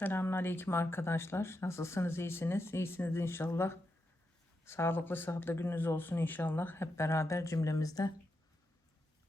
Selamünaleyküm arkadaşlar. Nasılsınız? İyisiniz? İyisiniz inşallah. Sağlıklı sıhhatli gününüz olsun inşallah. Hep beraber cümlemizde.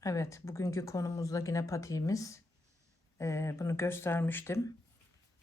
Evet, bugünkü konumuzda yine patiğimiz. Ee, bunu göstermiştim.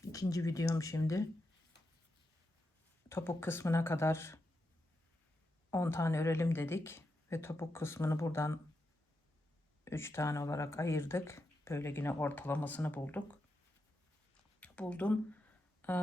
İkinci videom şimdi. Topuk kısmına kadar 10 tane örelim dedik. Ve topuk kısmını buradan 3 tane olarak ayırdık. Böyle yine ortalamasını bulduk buldum. Ee,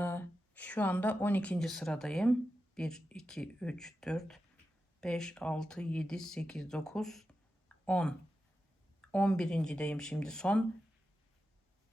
şu anda 12. sıradayım. 1, 2, 3, 4, 5, 6, 7, 8, 9, 10. 11. deyim şimdi son.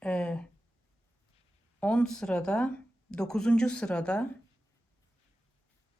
Ee, 10 sırada 9. sırada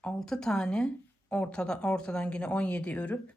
6 tane ortada ortadan yine 17 örüp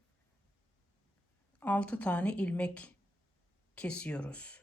6 tane ilmek kesiyoruz.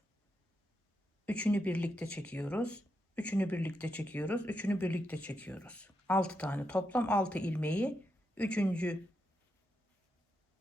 Üçünü birlikte çekiyoruz. Üçünü birlikte çekiyoruz. Üçünü birlikte çekiyoruz. 6 tane toplam 6 ilmeği üçüncü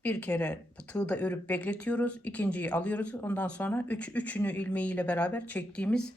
bir kere tığda örüp bekletiyoruz. İkinciyi alıyoruz. Ondan sonra üç, üçünü ilmeğiyle beraber çektiğimiz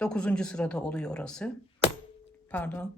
9. sırada oluyor orası. Pardon.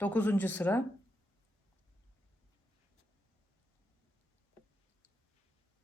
9. sıra.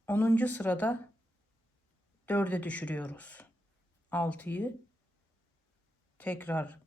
Onuncu sırada dörde düşürüyoruz. 6'yı tekrar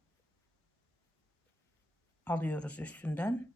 alıyoruz üstünden.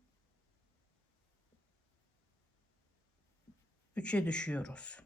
3'e düşüyoruz.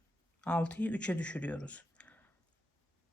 6'yı 3'e düşürüyoruz.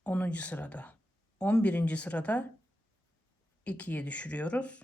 10. sırada. 11. sırada 2'ye düşürüyoruz.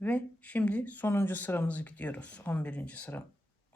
Ve şimdi sonuncu sıramızı gidiyoruz. 11. sıra.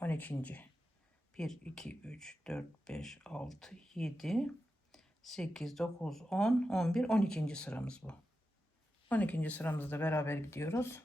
12. 1, 2, 3, 4, 5, 6, 7, 8, 9, 10, 11, 12. sıramız bu. 12. sıramızda beraber gidiyoruz.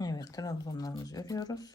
Evet, trabzonlarımızı örüyoruz.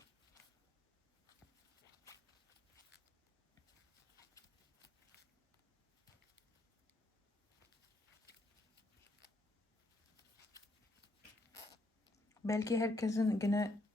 Belki herkesin yine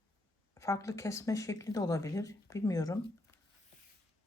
farklı kesme şekli de olabilir. Bilmiyorum.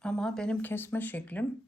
Ama benim kesme şeklim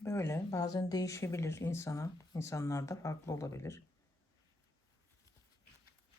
böyle. Bazen değişebilir insana. İnsanlarda farklı olabilir.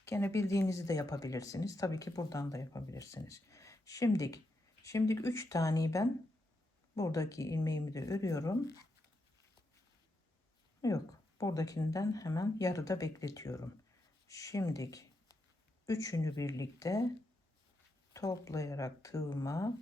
Gene bildiğinizi de yapabilirsiniz. Tabii ki buradan da yapabilirsiniz. Şimdilik, şimdilik 3 taneyi ben buradaki ilmeğimi de örüyorum. Yok. Buradakinden hemen yarıda bekletiyorum. Şimdilik üçünü birlikte toplayarak tığıma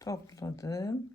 topladım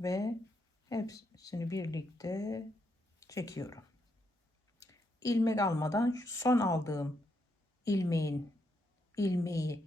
ve hepsini birlikte çekiyorum. ilmek almadan son aldığım ilmeğin ilmeği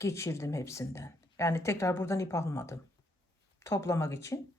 geçirdim hepsinden. Yani tekrar buradan ip almadım. Toplamak için.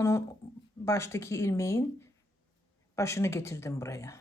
Onu baştaki ilmeğin başını getirdim buraya.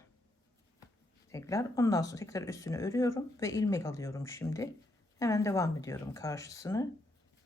Tekrar ondan sonra tekrar üstünü örüyorum ve ilmek alıyorum şimdi. Hemen devam ediyorum karşısını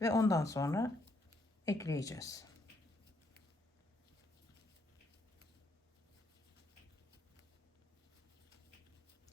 ve ondan sonra ekleyeceğiz.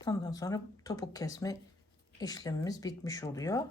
Ondan sonra topuk kesme işlemimiz bitmiş oluyor.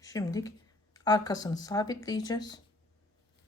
Şimdi arkasını sabitleyeceğiz.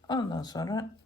Ondan sonra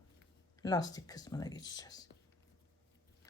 lastik kısmına geçeceğiz.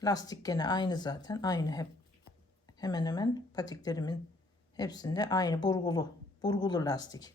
Lastik gene aynı zaten. Aynı hep hemen hemen patiklerimin hepsinde aynı burgulu. Burgulu lastik.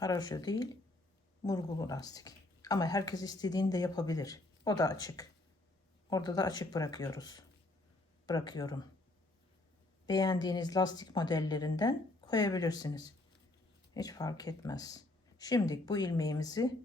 Haraşo değil. Burgulu lastik. Ama herkes istediğini de yapabilir. O da açık. Orada da açık bırakıyoruz. Bırakıyorum. Beğendiğiniz lastik modellerinden koyabilirsiniz. Hiç fark etmez. Şimdi bu ilmeğimizi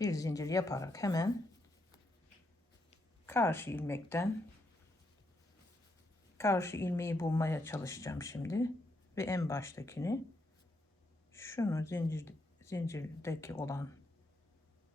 bir zincir yaparak hemen karşı ilmekten karşı ilmeği bulmaya çalışacağım şimdi ve en baştakini şunu zincir zincirdeki olan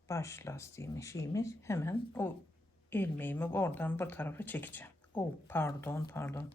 baş lastiğimi şeyimi hemen o ilmeğimi oradan bu tarafa çekeceğim. Oh pardon pardon.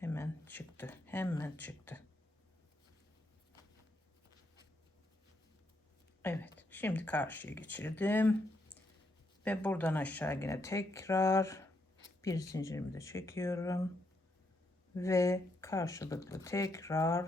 Hemen çıktı. Hemen çıktı. Evet. Şimdi karşıya geçirdim. Ve buradan aşağı yine tekrar bir zincirimi de çekiyorum. Ve karşılıklı tekrar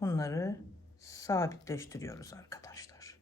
bunları sabitleştiriyoruz arkadaşlar.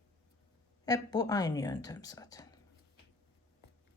Hep bu aynı yöntem zaten.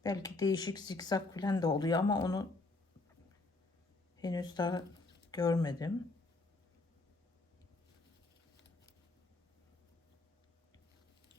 Belki değişik zikzak falan da oluyor ama onu henüz daha görmedim.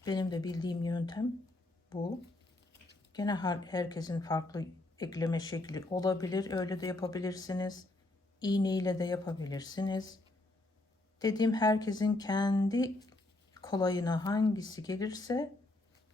Benim de bildiğim yöntem bu. Gene her- herkesin farklı ekleme şekli olabilir. Öyle de yapabilirsiniz. İğne ile de yapabilirsiniz. Dediğim herkesin kendi kolayına hangisi gelirse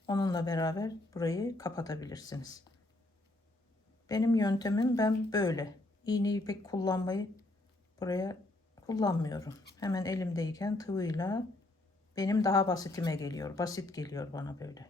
onunla beraber burayı kapatabilirsiniz. Benim yöntemim ben böyle. İğneyi pek kullanmayı buraya kullanmıyorum. Hemen elimdeyken tığıyla benim daha basitime geliyor. Basit geliyor bana böyle.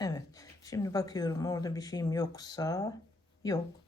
Evet. Şimdi bakıyorum orada bir şeyim yoksa yok.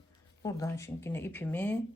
Buradan şimdi yine ipimi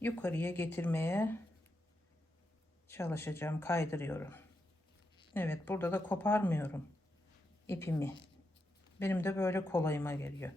yukarıya getirmeye çalışacağım. Kaydırıyorum. Evet burada da koparmıyorum ipimi. Benim de böyle kolayıma geliyor.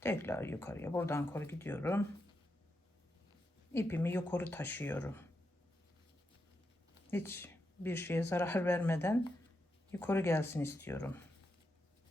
Tekrar yukarıya buradan koru gidiyorum. İpimi yukarı taşıyorum. Hiç bir şeye zarar vermeden yukarı gelsin istiyorum.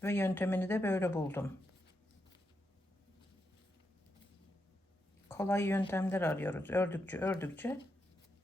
Ve yöntemini de böyle buldum. Kolay yöntemler arıyoruz. Ördükçe ördükçe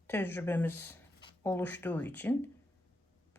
tecrübemiz oluştuğu için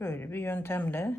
böyle bir yöntemle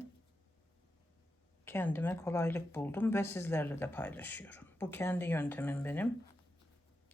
kendime kolaylık buldum ve sizlerle de paylaşıyorum. Bu kendi yöntemim benim.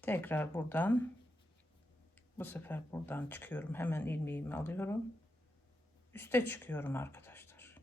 Tekrar buradan bu sefer buradan çıkıyorum. Hemen ilmeğimi alıyorum. Üste çıkıyorum arkadaşlar.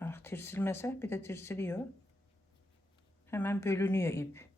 Ah tirsilmese bir de tirsiliyor. Hemen bölünüyor ip.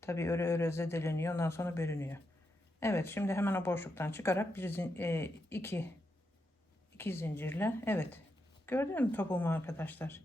Tabii öyle öyle zedeleniyor. Ondan sonra bölünüyor. Evet şimdi hemen o boşluktan çıkarak bir zin, e, iki iki zincirle evet gördün mü topuğumu arkadaşlar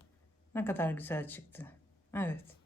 ne kadar güzel çıktı evet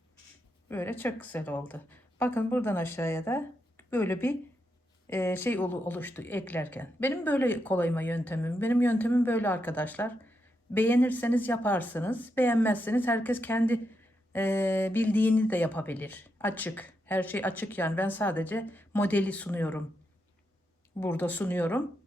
böyle çok güzel oldu bakın buradan aşağıya da böyle bir e, şey olu- oluştu eklerken benim böyle kolayma yöntemim benim yöntemim böyle arkadaşlar beğenirseniz yaparsınız beğenmezseniz herkes kendi e, bildiğini de yapabilir açık her şey açık yani ben sadece modeli sunuyorum burada sunuyorum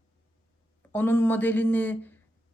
onun modelini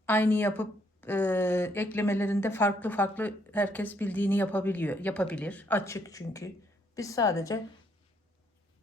aynı yapıp e, eklemelerinde farklı farklı herkes bildiğini yapabiliyor. Yapabilir. Açık çünkü. Biz sadece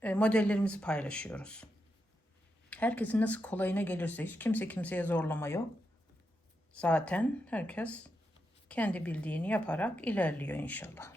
modellerimizi paylaşıyoruz. Herkesin nasıl kolayına gelirse hiç kimse kimseye zorlama yok. Zaten herkes kendi bildiğini yaparak ilerliyor inşallah.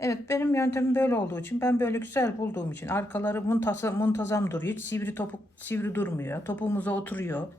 Evet benim yöntemim böyle olduğu için ben böyle güzel bulduğum için arkaları muntazam, muntazam duruyor. Hiç sivri topuk sivri durmuyor. Topuğumuza oturuyor.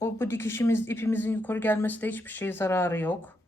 O bu dikişimiz ipimizin yukarı gelmesi de hiçbir şey zararı yok.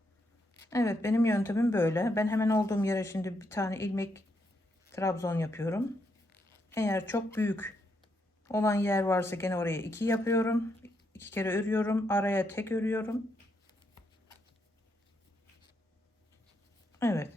Evet benim yöntemim böyle. Ben hemen olduğum yere şimdi bir tane ilmek trabzon yapıyorum. Eğer çok büyük olan yer varsa gene oraya iki yapıyorum. İki kere örüyorum. Araya tek örüyorum. Evet.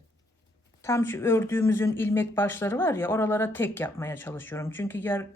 Tam şu ördüğümüzün ilmek başları var ya oralara tek yapmaya çalışıyorum. Çünkü yer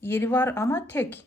yeri var ama tek.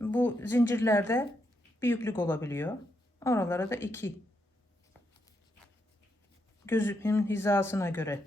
Bu zincirlerde büyüklük olabiliyor. Oralara da iki. Gözümün hizasına göre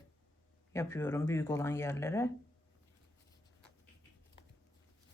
yapıyorum büyük olan yerlere.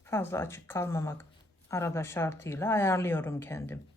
Fazla açık kalmamak arada şartıyla ayarlıyorum kendim.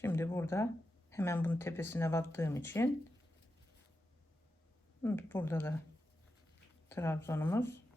Şimdi burada hemen bunun tepesine battığım için burada da trabzonumuz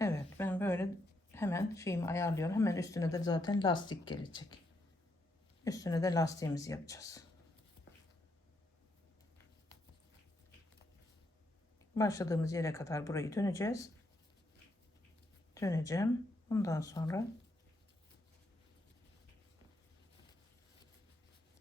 Evet ben böyle hemen şeyimi ayarlıyorum. Hemen üstüne de zaten lastik gelecek. Üstüne de lastiğimizi yapacağız. Başladığımız yere kadar burayı döneceğiz. Döneceğim. Bundan sonra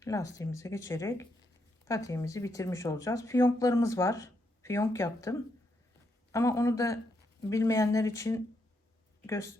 lastiğimize geçerek patiğimizi bitirmiş olacağız. Fiyonklarımız var. Fiyonk yaptım. Ama onu da bilmeyenler için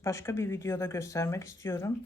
başka bir videoda göstermek istiyorum.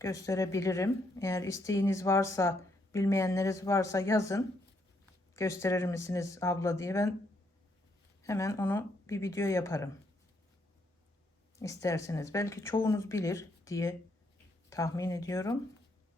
Gösterebilirim. Eğer isteğiniz varsa, bilmeyenleriniz varsa yazın. Gösterir misiniz abla diye ben hemen onu bir video yaparım. isterseniz. Belki çoğunuz bilir diye tahmin ediyorum.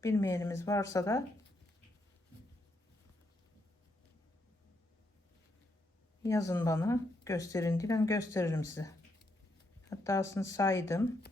Bilmeyenimiz varsa da yazın bana gösterin diye ben gösteririm size. Hatta aslında saydım.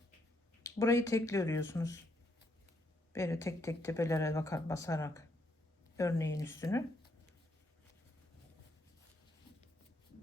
Burayı tekli örüyorsunuz. Böyle tek tek tepelere bakar, basarak örneğin üstünü.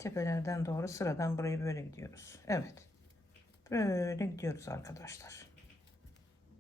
Tepelerden doğru sıradan burayı böyle gidiyoruz. Evet. Böyle gidiyoruz arkadaşlar.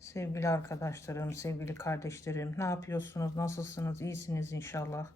Sevgili arkadaşlarım, sevgili kardeşlerim, ne yapıyorsunuz? Nasılsınız? İyisiniz inşallah.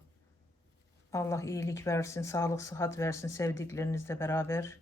Allah iyilik versin, sağlık, sıhhat versin sevdiklerinizle beraber.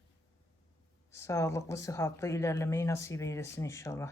Sağlıklı, sıhhatli ilerlemeyi nasip eylesin inşallah.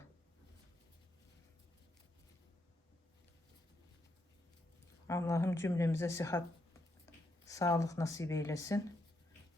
Allah'ım cümlemize sıhhat, sağlık nasip eylesin.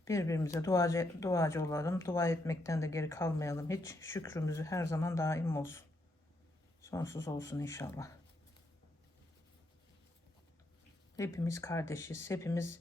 Birbirimize duacı, duacı olalım. Dua etmekten de geri kalmayalım. Hiç şükrümüzü her zaman daim olsun. Sonsuz olsun inşallah. Hepimiz kardeşiz. Hepimiz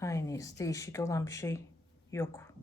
aynıyız. Değişik olan bir şey yok.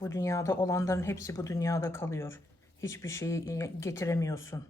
Bu dünyada olanların hepsi bu dünyada kalıyor. Hiçbir şeyi getiremiyorsun.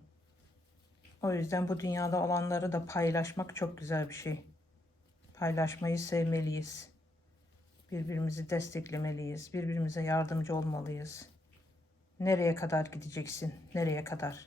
O yüzden bu dünyada olanları da paylaşmak çok güzel bir şey. Paylaşmayı sevmeliyiz. Birbirimizi desteklemeliyiz. Birbirimize yardımcı olmalıyız. Nereye kadar gideceksin? Nereye kadar?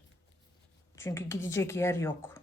Çünkü gidecek yer yok.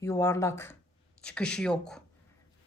Yuvarlak. Çıkışı yok.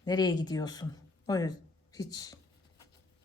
Nereye gidiyorsun? O yüzden hiç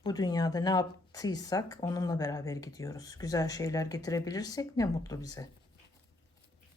bu dünyada ne yaptıysak onunla beraber gidiyoruz. Güzel şeyler getirebilirsek ne mutlu bize.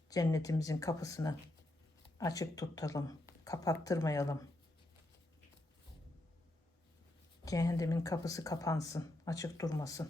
Cennetimizin kapısını açık tutalım. Kapattırmayalım. Cehennemin kapısı kapansın, açık durmasın.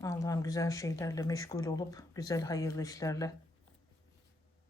Allah'ım güzel şeylerle meşgul olup güzel hayırlı işlerle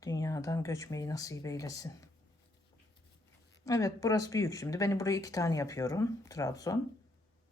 dünyadan göçmeyi nasip eylesin. Evet burası büyük şimdi. Benim buraya iki tane yapıyorum. Trabzon.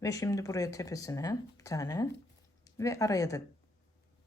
Ve şimdi buraya tepesine bir tane. Ve araya da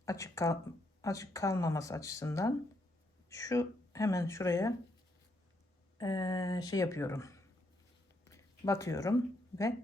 açık, kal açık kalmaması açısından şu hemen şuraya şey yapıyorum. Batıyorum ve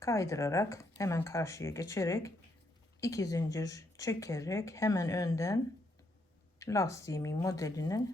kaydırarak hemen karşıya geçerek iki zincir çekerek hemen önden lastiğimin modelini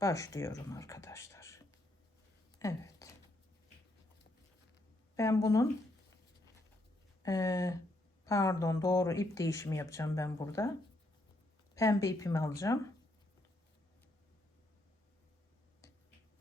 başlıyorum arkadaşlar. Evet. Ben bunun pardon doğru ip değişimi yapacağım ben burada. Pembe ipimi alacağım.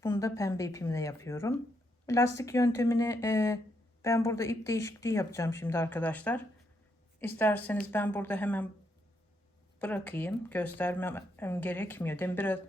Bunu da pembe ipimle yapıyorum. Lastik yöntemini e, ben burada ip değişikliği yapacağım şimdi arkadaşlar. İsterseniz ben burada hemen bırakayım. Göstermem gerekmiyor. Demin biraz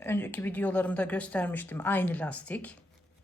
önceki videolarımda göstermiştim. Aynı lastik.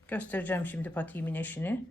Göstereceğim şimdi patiğimin eşini.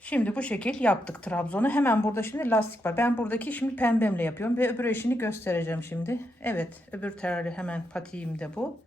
Şimdi bu şekil yaptık trabzonu. Hemen burada şimdi lastik var. Ben buradaki şimdi pembemle yapıyorum ve öbür eşini göstereceğim şimdi. Evet öbür terli hemen patiğim de bu.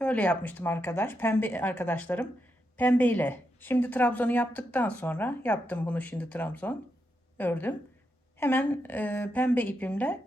Böyle yapmıştım arkadaş. Pembe arkadaşlarım. Pembe ile. Şimdi trabzonu yaptıktan sonra yaptım bunu şimdi trabzon. Ördüm. Hemen e, pembe ipimle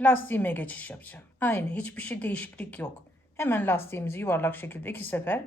lastiğime geçiş yapacağım. Aynı hiçbir şey değişiklik yok. Hemen lastiğimizi yuvarlak şekilde iki sefer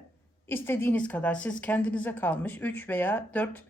istediğiniz kadar siz kendinize kalmış 3 veya 4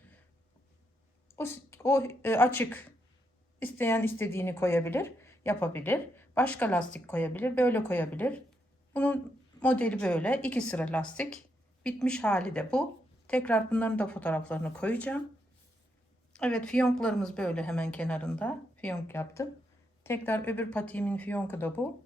o, o e, açık isteyen istediğini koyabilir yapabilir. Başka lastik koyabilir böyle koyabilir. Bunun modeli böyle iki sıra lastik bitmiş hali de bu. Tekrar bunların da fotoğraflarını koyacağım. Evet fiyonklarımız böyle hemen kenarında. Fiyonk yaptım. Tekrar öbür patiğimin fiyonku da bu.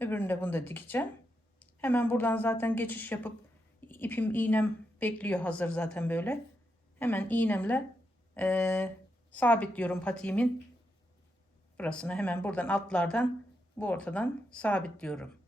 Öbürünü de bunu da dikeceğim. Hemen buradan zaten geçiş yapıp ipim iğnem bekliyor hazır zaten böyle. Hemen iğnemle e, sabitliyorum patiğimin burasını. Hemen buradan altlardan bu ortadan sabitliyorum.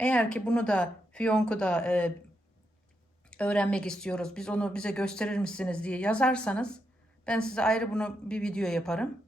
Eğer ki bunu da fiyonku da e, öğrenmek istiyoruz. Biz onu bize gösterir misiniz diye yazarsanız ben size ayrı bunu bir video yaparım.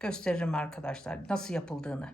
Gösteririm arkadaşlar nasıl yapıldığını.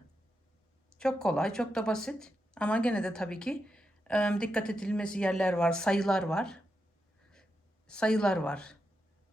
Çok kolay, çok da basit. Ama gene de tabii ki e, dikkat edilmesi yerler var, sayılar var. Sayılar var.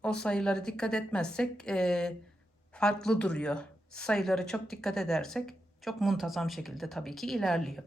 O sayıları dikkat etmezsek e, farklı duruyor. Sayıları çok dikkat edersek çok muntazam şekilde tabii ki ilerliyor.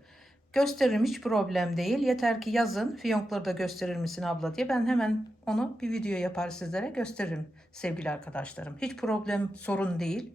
Gösteririm hiç problem değil. Yeter ki yazın fiyonkları da gösterir misin abla diye. Ben hemen Onu bir video yapar sizlere gösteririm sevgili arkadaşlarım. Hiç problem sorun değil.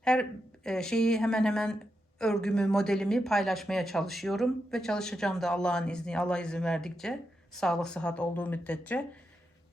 Her e, şeyi hemen hemen örgümü, modelimi paylaşmaya çalışıyorum ve çalışacağım da Allah'ın izni, Allah izin verdikçe, sağlık sıhhat olduğu müddetçe.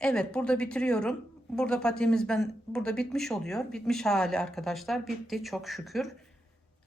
Evet, burada bitiriyorum. Burada patiğimiz ben burada bitmiş oluyor. Bitmiş hali arkadaşlar. Bitti çok şükür.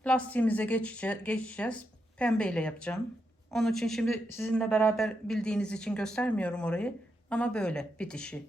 Lastiğimize geçeceğiz. geçeceğiz. Pembe ile yapacağım. Onun için şimdi sizinle beraber bildiğiniz için göstermiyorum orayı. Ama böyle bitişi.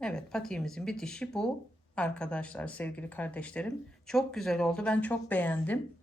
Evet patiğimizin bitişi bu arkadaşlar sevgili kardeşlerim. Çok güzel oldu. Ben çok beğendim.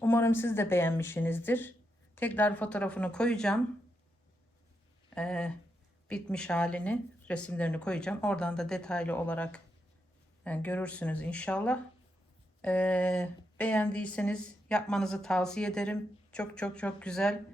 Umarım siz de beğenmişsinizdir. Tekrar fotoğrafını koyacağım. Ee, bitmiş halini resimlerini koyacağım. Oradan da detaylı olarak yani görürsünüz inşallah. Ee, beğendiyseniz yapmanızı tavsiye ederim. Çok çok çok güzel.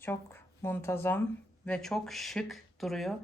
Çok muntazam ve çok şık duruyor.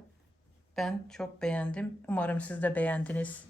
Ben çok beğendim. Umarım siz de beğendiniz.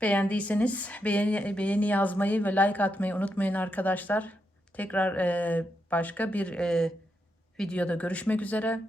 Beğendiyseniz beğeni, beğeni yazmayı ve like atmayı unutmayın arkadaşlar. Tekrar e, başka bir e, videoda görüşmek üzere.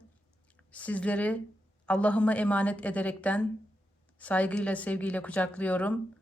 Sizleri Allah'ıma emanet ederekten saygıyla sevgiyle kucaklıyorum.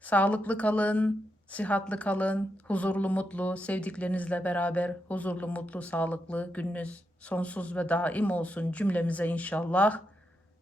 Sağlıklı kalın, sıhhatli kalın, huzurlu, mutlu, sevdiklerinizle beraber huzurlu, mutlu, sağlıklı gününüz sonsuz ve daim olsun cümlemize inşallah.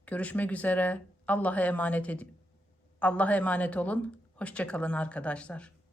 Görüşmek üzere. Allah'a emanet edin. Allah'a emanet olun. Hoşça kalın arkadaşlar.